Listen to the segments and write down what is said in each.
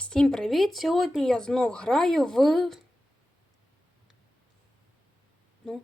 Всім привіт! Сьогодні я знов граю в. Ну.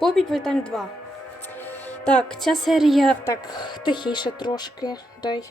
Poppy Playtime 2. Так, ця серія так тихіше трошки. Дай.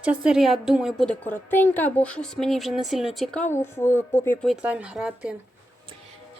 Ця серія, думаю, буде коротенька, бо щось мені вже не сильно цікаво в Poppy Playtime грати.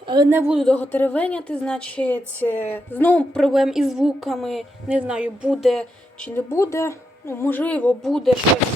Е, Не буду довго теревеняти, значить, е, знову проблем із звуками. Не знаю, буде чи не буде. Ну, можливо, буде щось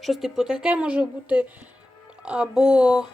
Щось типу таке може бути. Або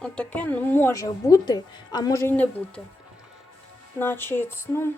отаке ну, може бути, а може й не бути. Значить, ну.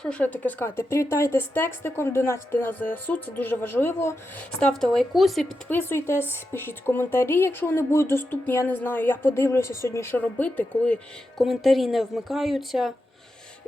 Що ще таке сказати? Привітайте з текстиком, донатьте на ЗСУ, це дуже важливо. Ставте лайкуси, підписуйтесь, пишіть коментарі, якщо вони будуть доступні. Я не знаю. Я подивлюся сьогодні, що робити, коли коментарі не вмикаються.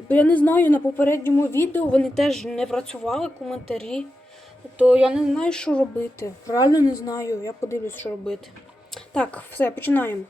Бо я не знаю, на попередньому відео вони теж не працювали коментарі. То я не знаю, що робити. Реально не знаю. Я подивлюсь, що робити. Так, все, починаємо.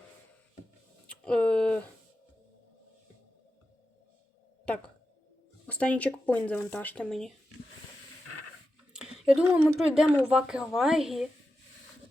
Е... Так. Останній чекпоінт завантажте мені. Я думаю, ми пройдемо в Акевагі.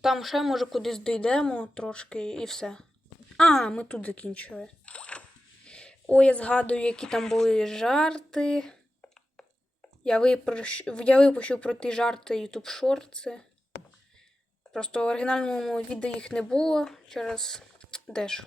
Там ще, може, кудись дійдемо трошки і все. А, ми тут закінчили. Ой, я згадую, які там були жарти. Я випущу, я випущу про ті жарти YouTube шорти. Просто в оригінальному відео їх не було через дещо.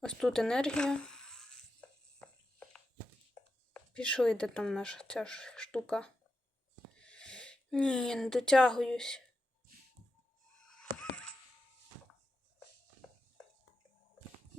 Ось тут енергія. Пішли, де там наша ця штука. Ні, не дотягуюсь.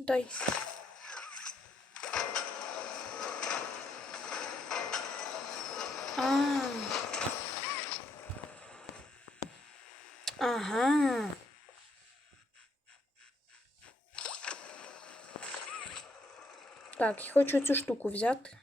Дай. А. Ага. Так, хочу цю штуку взяти.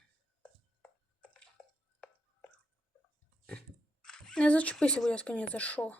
Не зачепися, будь ласка, ні за що.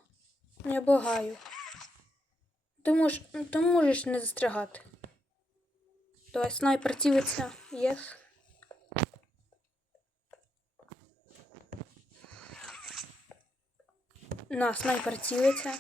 Я благаю. Ти можеш, ти можеш не застрягати. Давай, снайпер цілиться. Єс. На, снайпер цілиться.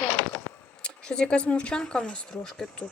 Так. Щось якась мовчанка в нас трошки тут.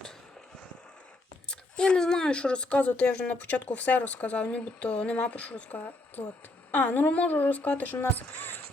Я не знаю, що розказувати. Я вже на початку все розказав, нібито нема про що розказувати. А, ну можу розказати, що у нас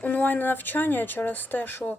онлайн навчання через те, що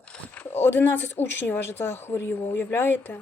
11 учнів аж захворіло, уявляєте?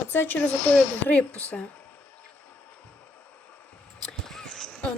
А це через отой от грип усе.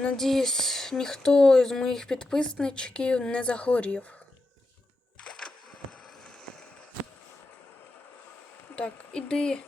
Надіюсь, ніхто з моїх підписничків не захворів. Так, іди.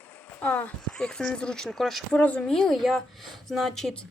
А, як це незручно. Коротше, ви розуміли, я, значить,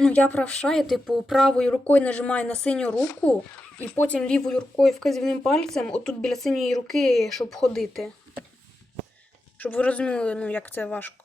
ну, я правша, я, типу, правою рукою нажимаю на синю руку, і потім лівою рукою вказівним пальцем, отут біля синьої руки, щоб ходити. Щоб ви розуміли, ну, як це важко.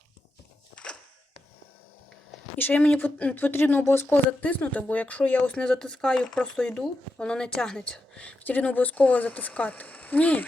І ще мені потрібно обов'язково затиснути, бо якщо я ось не затискаю, просто йду, воно не тягнеться. Потрібно обов'язково затискати. Ні.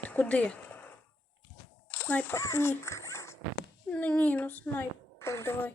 Ти куди? Снайпер, ні. Ну ні, ну снайпер, давай.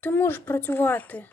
Ти можеш працювати.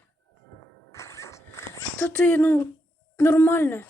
Та ти, ну, нормальне.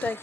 Дай.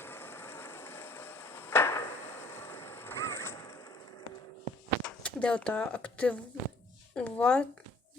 Де ота актива...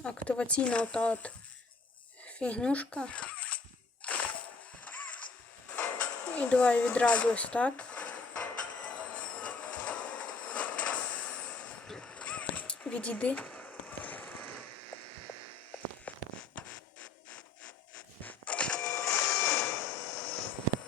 активаційна ота от фігнюшка. І давай відразу ось так. Від відійди.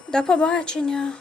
До побачення.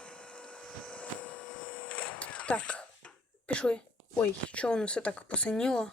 Так, пішли. Ой, що воно все так посиніло?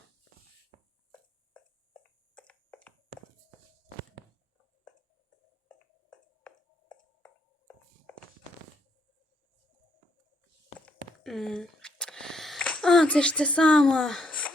А, це ж те саме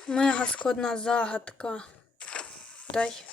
мега складна загадка. Дай.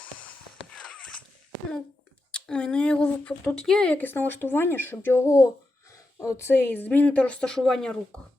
Ну, ой, ну його тут є якесь налаштування, щоб його оцей змінити розташування рук.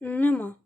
Нема.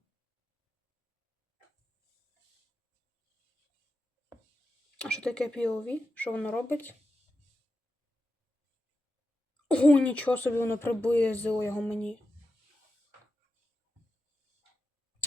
А що таке POV? Що воно робить? О, нічого собі воно приблизило його мені.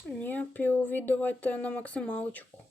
Ні, POV давайте на максималочку.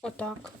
Отак.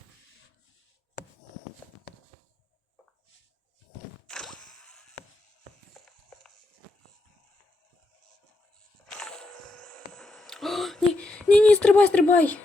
Ні, ні, ні, стрибай, стрибай.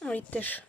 Ой, ти ж.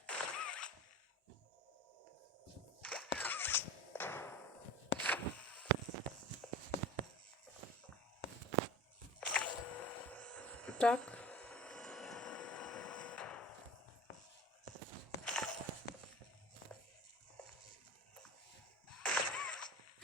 Так.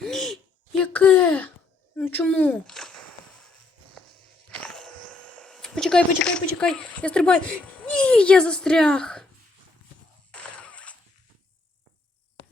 Ні, Яке? Ну чому? Почекай, почекай. Я стрибаю. Ні, я застряг.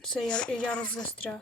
Все, я, я роз застряг.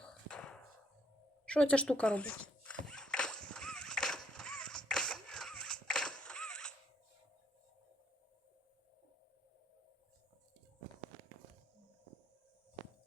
Що ця штука робить?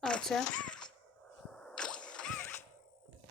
А це?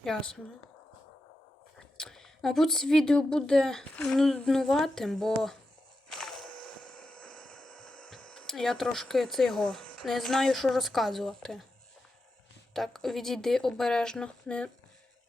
Ясно. Мабуть, відео буде нуднуватим, бо я трошки цього не знаю, що розказувати. Так, відійди обережно. Не,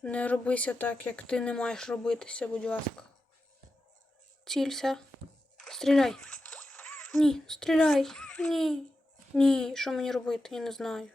не робися так, як ти не маєш робитися, будь ласка. Цілься. Стріляй. Ні, стріляй. Ні. Ні, що мені робити, я не знаю.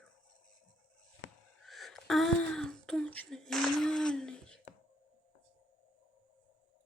А, точно, геніальний.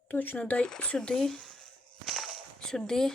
Точно, дай сюди. Сюди.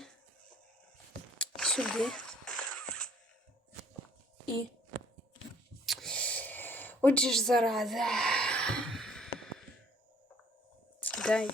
Сюди. І. Отже ж зараза. Дай.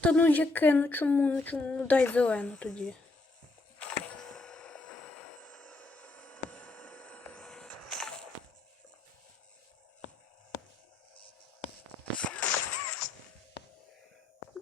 Та ну яке, ну чому, ну чому? Ну дай зелену тоді.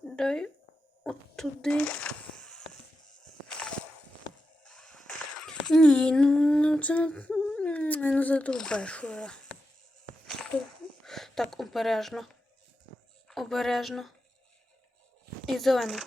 Дай от туди. Ні, ну, ну це не ну, задовбеш. Так, обережно. Обережно. І зелений.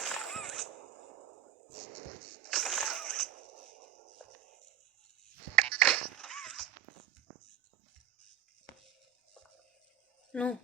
Ну.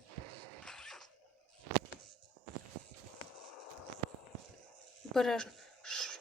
Обережно.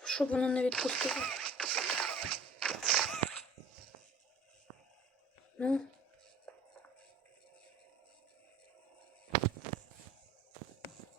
Щоб воно не відпустило. Ну.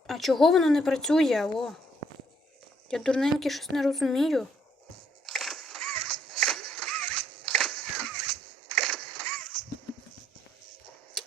А чого воно не працює, алло? Я дурненький щось не розумію.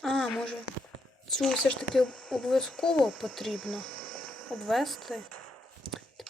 А, може, цю все ж таки обов'язково потрібно обвести.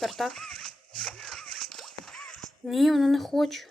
Тепер так. Ні, воно не хоче.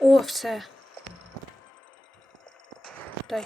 О, все. Дай.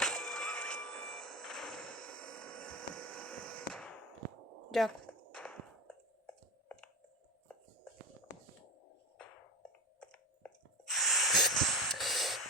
Дякую.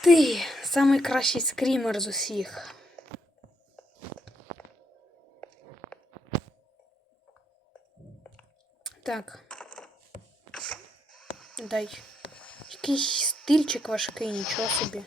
Ти самий кращий скрімер з усіх. Так. Дай. Якийсь стильчик важкий, нічого собі.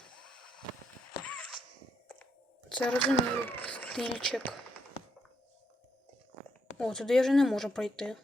Це розумію. Стильчик. О, туди я вже не можу пройти.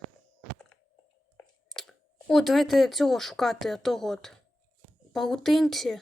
О, давайте цього шукати, того от. Паутинці.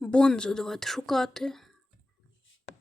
Бонзо давайте шукати.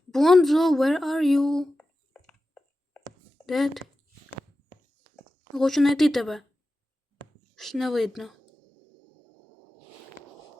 Бонзо, where are you? Ти? Хочу знайти тебе. Щось не видно.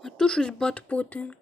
А тут щось батпутинг.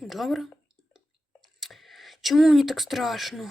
Добре. Чому мені так страшно?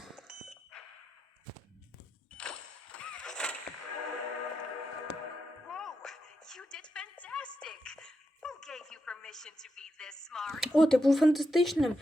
Smart? О, ти був фантастичним.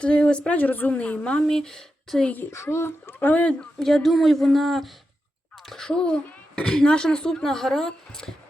Ти справді розумний мамі. Ти що? Але я думаю, вона. Що? Наша наступна гра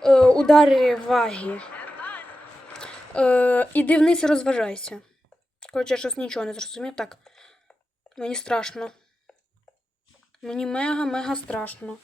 е, удари ваги. Е, іди вниз і розважайся. Коротше, я щось нічого не зрозумів. Так. Мені страшно. Мені мега-мега страшно.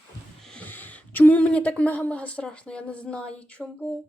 Чому мені так мега-мега страшно? Я не знаю. Чому?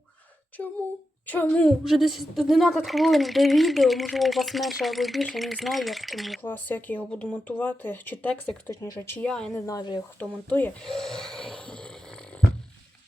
Чому? Чому? Вже десь 11 хвилин йде відео, можливо, у вас менше або більше, не знаю, як там у вас, як я його буду монтувати, чи текст, як точніше, чи я, я не знаю, вже, хто монтує.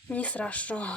Мені страшно.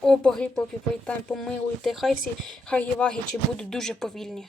О, боги, попі, там помилуйте. Хай всі хагі-ваги чи будуть дуже повільні.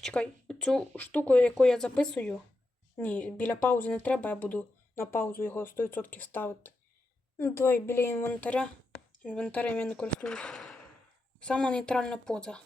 Чекай, цю штуку, яку я записую. Ні, біля паузи не треба, я буду на паузу його 100% ставити. Ну, давай біля інвентаря. Інвентарем я не користуюсь. Сама нейтральна поза.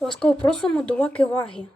Ласкаво просимо до Ваки Ваги.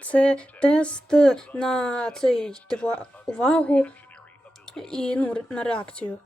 Це тест на цей типу, увагу і ну, на реакцію.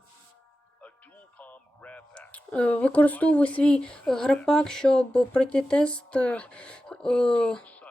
Е, Використовуй свій грапак, щоб пройти тест. Е,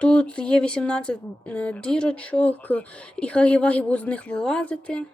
Тут є 18 е, дірочок, і хагі-ваги будуть з них вилазити.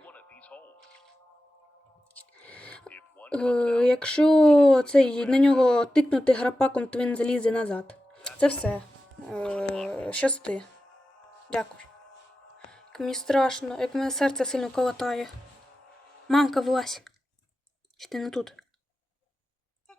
Е, Якщо цей, на нього тикнути грапаком, то він залізе назад. Це все. Е, Щасти. Дякую. Як мені страшно, як мене серце сильно колотає. Мамка, вилазь. Чи ти не тут?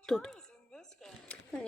Тут.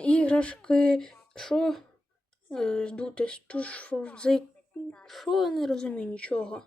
Іграшки. Що? Е, Здути, тут що за. Я не розумію нічого.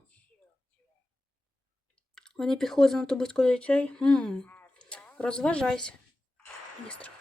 Вони підходять занадто близько до дітей. Хм. Розважайся. Мені страшно.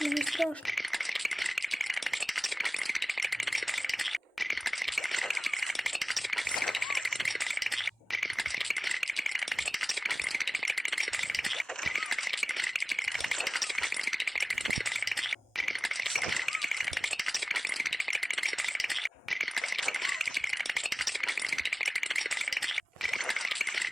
Мені страшно.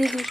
Deus.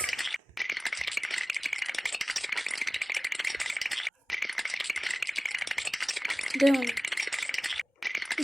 De onde?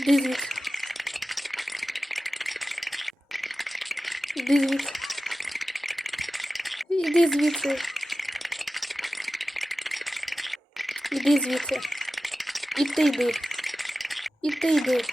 Diz isso. Diz isso. Diz isso. Diz isso. E tem dois. E tem dois.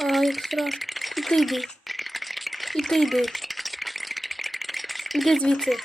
Ai, que estranho. E tem dois. E tem dois. Іди звідси.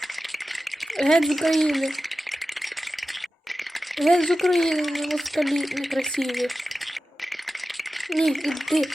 Геть з України. Геть з України, не москалі некрасиві. Ні, іди.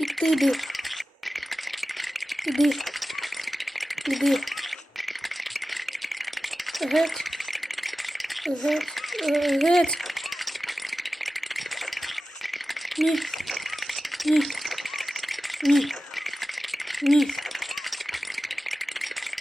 Іди, іди. Іди. Іди. Геть. Геть. Геть. Ні. Ні. Ні. Ні.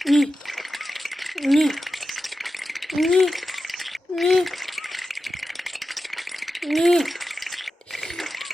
Ні. Ні. Ні. Ні.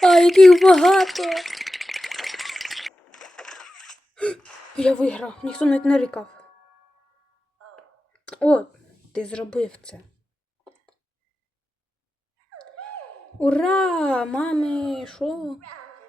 А, яких багато. Я виграв. Ніхто навіть не рикав. О, ти зробив це. Ура! Мами, що?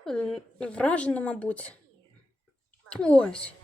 М, Вражена, мабуть. Ось.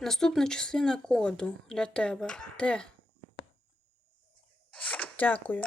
Наступна частина коду для тебе. Де? Дякую.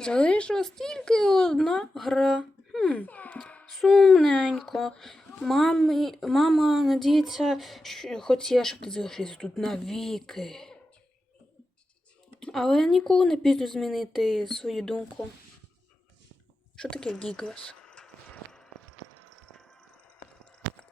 Залишилась тільки одна гра. Хм, сумненько. Мамі, мама надіється, що хотіла, щоб ти залишився тут навіки. Але я ніколи не пізно змінити свою думку. Що таке гіглас?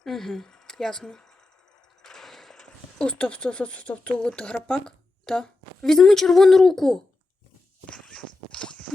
Угу, ясно. О, стоп, стоп, стоп, стоп, тут грапак? Так. Візьми червону руку.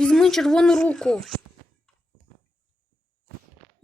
Візьми червону руку.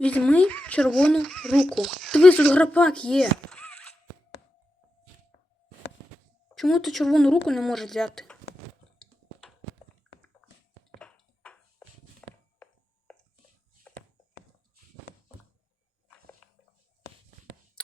Візьми червону руку. Дивись, тут грапак є. Чому ти червону руку не можеш взяти?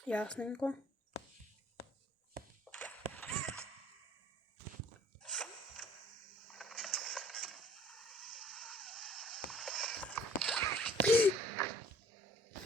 Ясненько.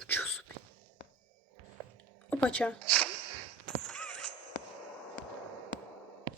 Чого собі? Опача.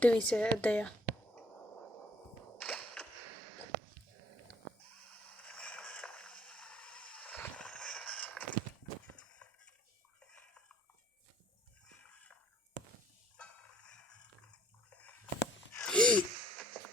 Дивіться, де я.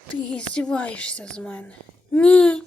Ти здіваєшся з мене. Ні.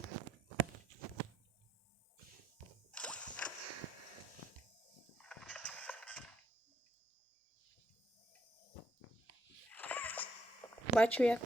Бачу як.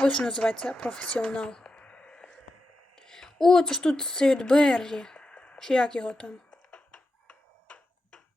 Ось що називається професіонал. О, це ж тут Сейд Беррі. Чи як його там?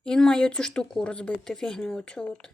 Він має цю штуку розбити, фігню оцю от.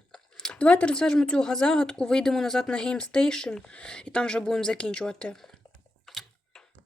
Давайте розв'яжемо цю загадку, вийдемо назад на Game Station і там вже будемо закінчувати.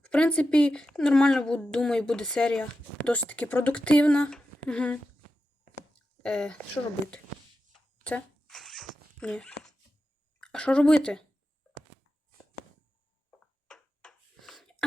В принципі, нормально буде, думаю, буде серія. Досить таки продуктивна. Угу. Е, що робити? Це? Ні. А що робити? А,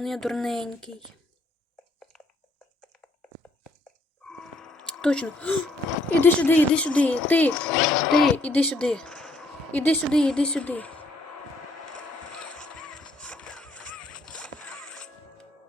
ну я дурненький. Точно. Іди сюди, іди сюди. Ти. Ти, іди сюди. Іди сюди, іди сюди.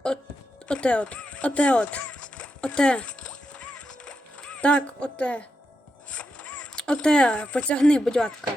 От, оте от. Оте от. Оте. Так, оте. Оте, потягни, будь ласка.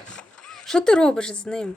Що ти робиш з ним?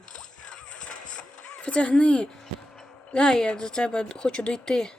Потягни. Дай, я до тебе хочу дойти.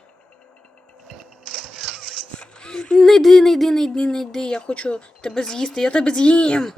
Не йди, не йди, не йди, не йди. Я хочу тебе з'їсти, я тебе з'їм.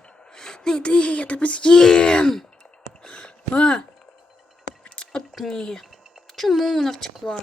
Не йди, я тебе з'їм. А. От ні. Чому вона втекла?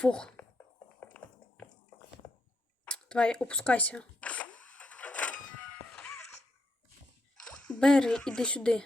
Фух. Давай, опускайся. Бери, іди сюди.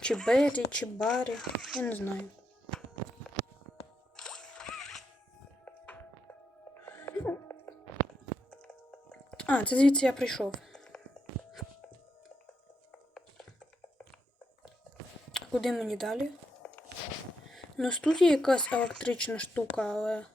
Чи Бері, чи Барі, я не знаю. А, це звідси я прийшов. Куди мені далі? У нас тут є якась електрична штука, але.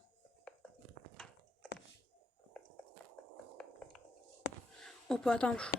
Опа, там що?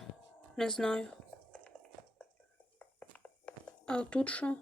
Не знаю. А тут що?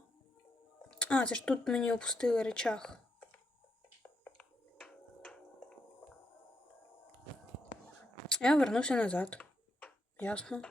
А, це ж тут мені опустили речах. Я вернуся назад. Ясно.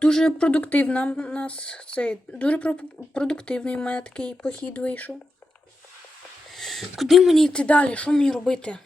Дуже продуктивна у нас цей. Дуже продуктивний у мене такий похід вийшов. Куди мені йти далі? Що мені робити?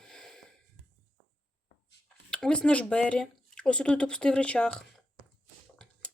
Ось наш Бері. Ось тут опустив речах.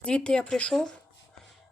Звідти я прийшов.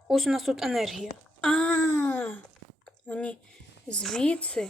Ось у нас тут енергія. А, мені звідси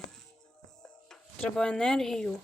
треба енергію.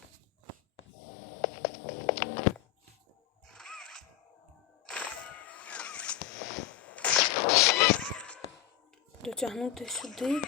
Дотягнути сюди.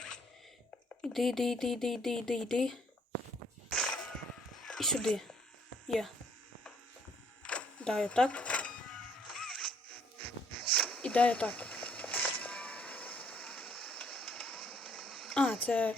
Іди, іди, іди, іди, іди, іди, іди. І сюди. Є. Дай отак. І дай отак. А, це,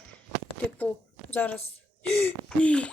типу, зараз. Ні.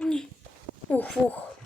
Ні. Ух, ух.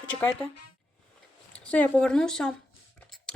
Почекайте. Все, я повернувся.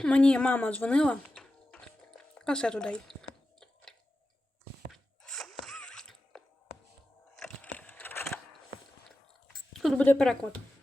Мені мама дзвонила. Касету дай. Тут буде переклад. Oh,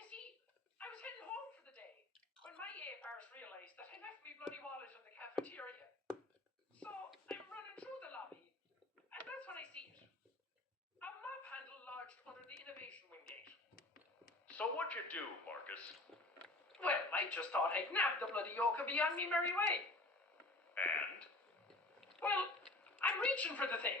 reaching for the thing,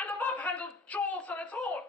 and the mop handle jolts on its own.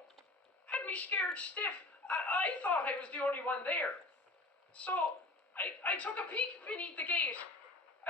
Had me scared stiff. I, I thought I was the only one there. So I, I took a peek beneath the gate,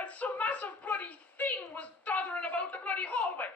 and some massive bloody thing was doddering about the bloody hallway.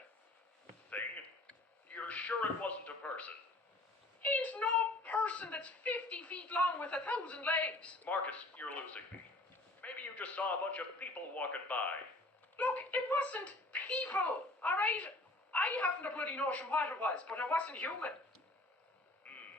Thing? You're sure it wasn't a person? Ain't no person that's 50 feet long with a thousand legs. Marcus, you're losing me. Maybe you just saw a bunch of people walking by. Look, it wasn't people, alright? I haven't a bloody notion what it was, but it wasn't human. Hmm.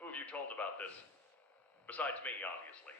Who have you told about this? Besides me, obviously.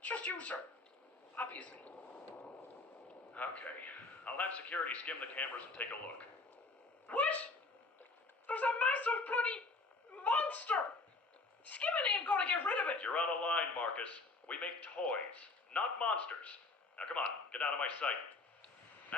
Just you, sir. Obviously. Okay. I'll have security skim the cameras and take a look. What? There's a massive bloody monster! Skimming ain't gonna get rid of it! You're out of line, Marcus. We make toys, not monsters. Now come on, get out of my sight.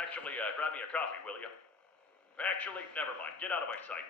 Actually, uh, grab me a coffee, will you? Actually, never mind. Get out of my sight.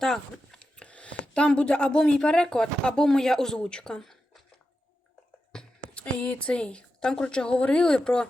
Так. Там буде або мій переклад, або моя озвучка. І цей. Там, коротше, говорили про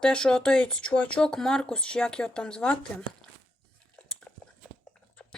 те, що той чувачок Маркус, чи як його там звати.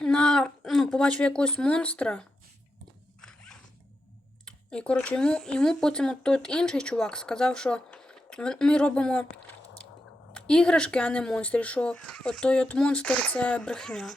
На, ну, побачив якогось монстра. І, коротше, йому, йому потім от той інший чувак сказав, що ми робимо іграшки, а не монстри, що от той от монстр це брехня.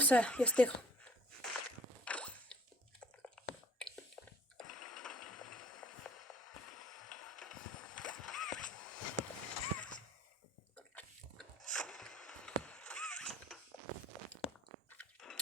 Все, я встиг.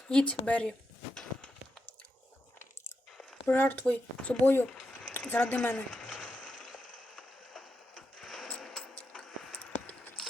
Їдь, Беррі. Пожертвуй собою заради мене.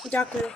Дякую.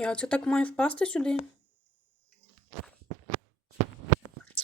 Я оце так маю впасти сюди.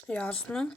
Ясно.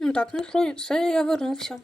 Ну так, ну що, все, я вернувся.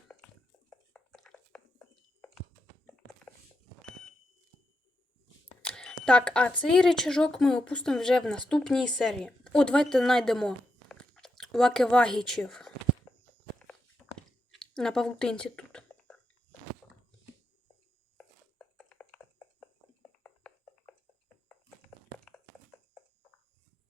Так, а цей речажок ми опустимо вже в наступній серії. О, давайте знайдемо лакевагічів. На павутинці тут.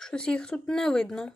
Щось їх тут не видно.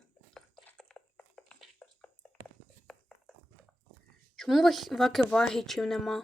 Чому вакевагічів нема?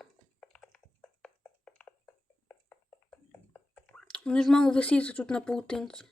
Вони ж мали висіти тут на паутинці.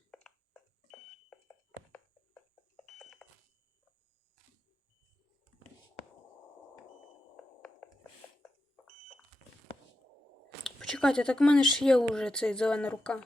Почекайте, так в мене ж є уже цей зелена рука.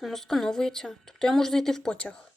Воно скановується. Тобто я можу зайти в потяг.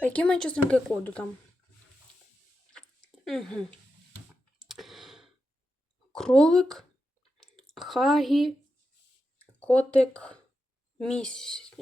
А які мене частинки коду там? Угу. Кролик, Хагі, котик, місяць.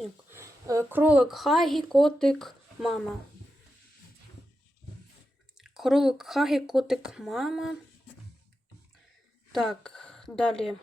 Е, Кролик Хагі, котик, мама. Кролик Хагі, котик, мама. Так, далі.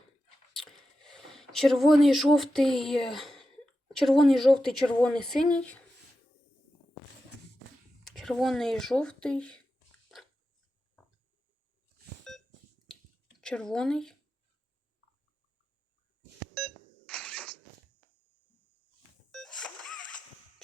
Червоний, жовтий, е, червоний, жовтий, червоний, синій. Червоний, жовтий. Червоний.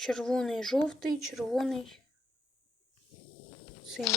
Червоний, жовтий, червоний, синій.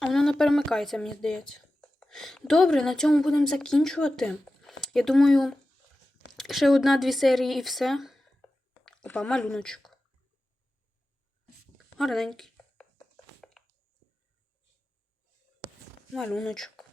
А воно не перемикається, мені здається. Добре, на цьому будемо закінчувати. Я думаю, ще одна-дві серії і все. Опа, малюночок. Гарненький. Малюночок.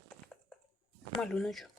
Малюночок.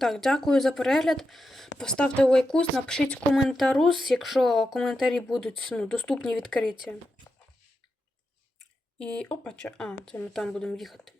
Так, дякую за перегляд. Поставте лайкус, напишіть коментарус, якщо коментарі будуть ну, доступні відкриті. І опа, ча- а, це ми там будемо їхати.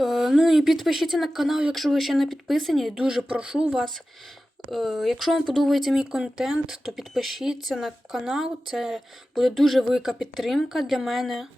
Е, ну і підпишіться на канал, якщо ви ще не підписані. Дуже прошу вас. Е, якщо вам подобається мій контент, то підпишіться на канал. Це буде дуже велика підтримка для мене.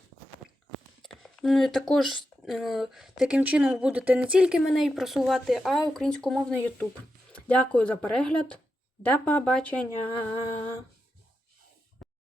Ну і також е, таким чином будете не тільки мене і просувати, а й українськомовний YouTube. Дякую за перегляд. До побачення!